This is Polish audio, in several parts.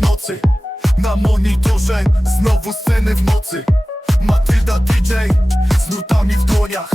nocy Na monitorze znowu sceny w nocy. Matylda DJ z nutami w dłoniach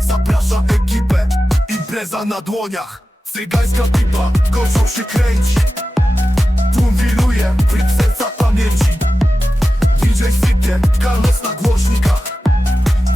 Zaprasza ekipę, impreza na dłoniach. Cygańska pipa, kończą się kręci. Tłum wiruje, rytm serca pamięci. DJ sypie, Carlos na głośnikach.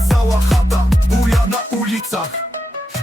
Cała chata buja na ulicach.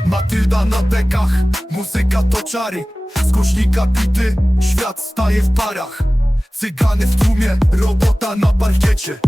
Matylda na dekach, muzyka to czary Z głośnika bity, świat staje w parach Cygany w tłumie, robota na parkiecie.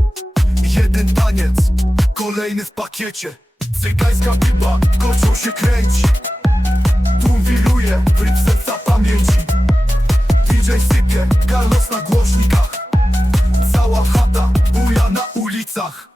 Jeden taniec, kolejny w pakiecie. Cygańska pipa, kończą się kręci. Tłum wiruje, rytm serca pamięci. DJ sypie, Carlos na głośnikach. Cała chata buja na ulicach.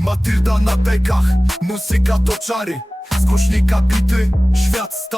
Matylda na bekach, muzyka to czary. Z głośnika bity,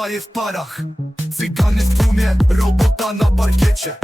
świat staje w parach. Cygany w tłumie, robota na parkiecie.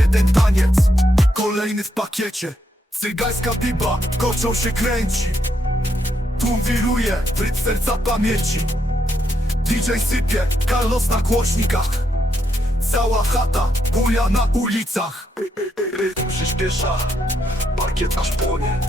Jeden taniec, kolejny w pakiecie. Cygańska biba, koczą się kręci. Tłum wiruje, w serca pamięci. DJ sypie, Carlos na głośnikach. Cała chata buja na ulicach. Rytm przyspiesza, parkiet aż płonie.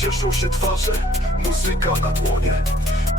Cieszą się twarze, muzyka na dłonie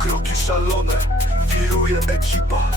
Kroki szalone, wiruje ekipa.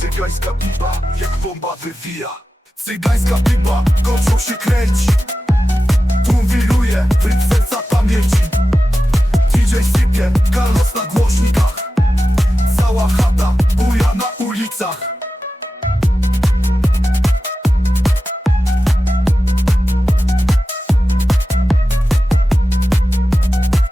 Cygańska pipa, jak bomba wywija. Cygańska pipa, kończą się kręci. Tłum wiruje, serca pamięci. DJ sypie, Carlos na głośnikach